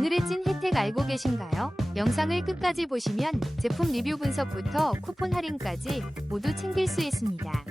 오늘의 찐 혜택 알고 계신가요? 영상을 끝까지 보시면 제품 리뷰 분석부터 쿠폰 할인까지 모두 챙길 수 있습니다.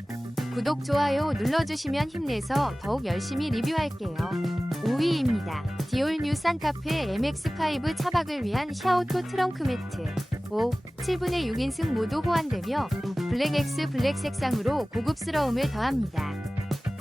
구독, 좋아요 눌러주시면 힘내서 더욱 열심히 리뷰할게요. 5위입니다. 디올 뉴 산타페 MX5 차박을 위한 샤오토 트렁크 매트. 5. 7분의 6인승 모두 호환되며 블랙X 블랙 색상으로 고급스러움을 더합니다.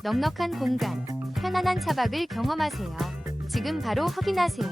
넉넉한 공간, 편안한 차박을 경험하세요. 지금 바로 확인하세요.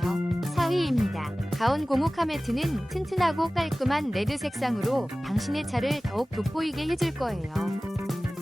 4위입니다. 가온 고무카 매트는 튼튼하고 깔끔한 레드 색상으로 당신의 차를 더욱 돋보이게 해줄 거예요.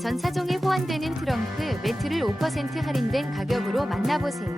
전 차종에 호환되는 트렁크 매트를 5% 할인된 가격으로 만나보세요.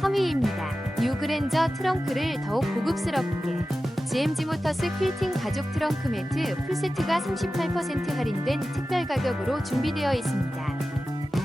3위입니다. 뉴 그랜저 트렁크를 더욱 고급스럽게 GMG 모터스 퀼팅 가죽 트렁크 매트 풀세트가 38% 할인된 특별 가격으로 준비되어 있습니다.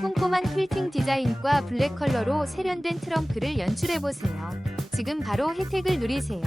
꼼꼼한 퀼팅 디자인과 블랙 컬러로 세련된 트렁크를 연출해보세요. 지금 바로 혜택을 누리세요.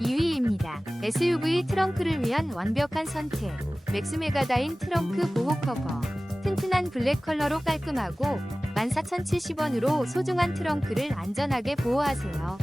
2위입니다. SUV 트렁크를 위한 완벽한 선택. 맥스메가다인 트렁크 보호 커버. 튼튼한 블랙 컬러로 깔끔하고 14,070원으로 소중한 트렁크를 안전하게 보호하세요.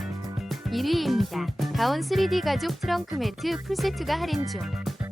1위입니다. 가온 3D 가죽 트렁크 매트 풀세트가 할인 중.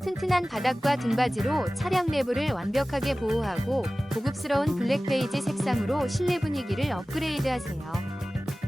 튼튼한 바닥과 등받이로 차량 내부를 완벽하게 보호하고 고급스러운 블랙 베이지 색상으로 실내 분위기를 업그레이드하세요.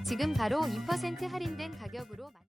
지금 바로 2% 할인된 가격으로 만-